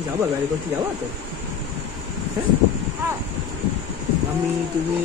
যাবা? গাড়ি করতে যাবা তো? হ্যাঁ? আমি তুমি?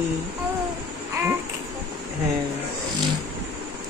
হ্যাঁ? হ্যাঁ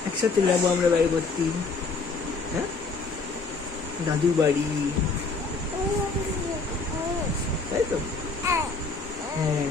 একসাথে যাব আমরা বাড়ি করতে। হ্যাঁ? দাদু বাড়ি। তাই তো? হ্যাঁ। হ্যাঁ।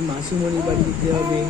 মাসিমণির বাড়ি যেতে হবে।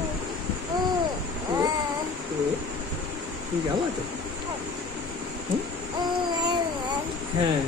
তুই যাবা তো হুম? হ্যাঁ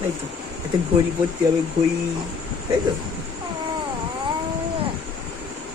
তাই তো একটা ঘড়ি পরতে হবে ঘড়ি তাই তো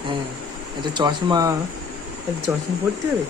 হ্যাঁ একটা চশমা একটা চশমা পরতে হবে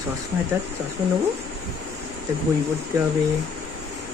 চশমা একটা চশমা নেব একটা ঘড়ি পরতে হবে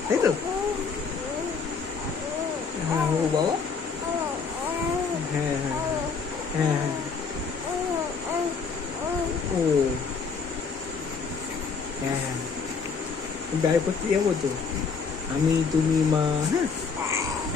তাই তো হ্যাঁ ও বাবা হ্যাঁ হ্যাঁ হ্যাঁ ও হ্যাঁ হ্যাঁ বেড়া করতে যাব তো আমি তুমি মা হ্যাঁ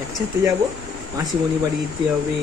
একসাথে যাব মাসিমণি বাড়ি যেতে হবে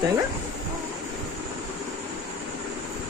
তাই না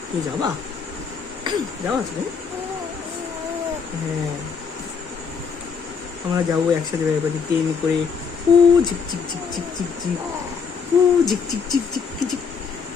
তুই যাবা যাবা তুমি হ্যাঁ আমরা যাব একসাথে করতে ট্রেন করে উ ঝিক ঝিক ঝিক ঝিক ঝিক ঝিক উ ঝিক ঝিক ঝিক ঝিক ঝিক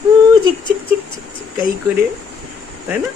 উ ঝিক ঝিক ঝিক ঝিক ঝিক কাই করে তাই না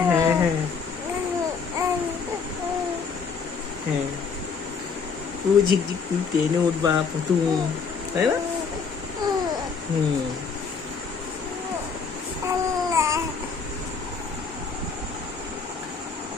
হ্যাঁ হ্যাঁ হ্যাঁ ও ঝিকঝিক তুমি ট্রেনে উঠবা প্রথম তাই না হুম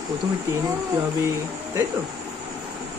প্রথমে ট্রেনে উঠতে হবে তাই তো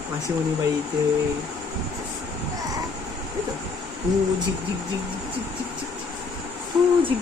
মাসিমণি বাড়িতে তাই তো ঝিক ঝিক ঝিক ঝিক ঝিক ঝিক ও ঝিক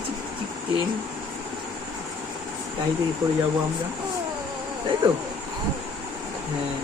ট্রেন গাড়িতে করে যাব আমরা তাই তো হ্যাঁ